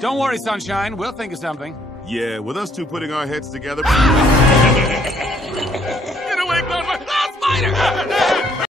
Don't worry, Sunshine. We'll think of something. Yeah, with us two putting our heads together.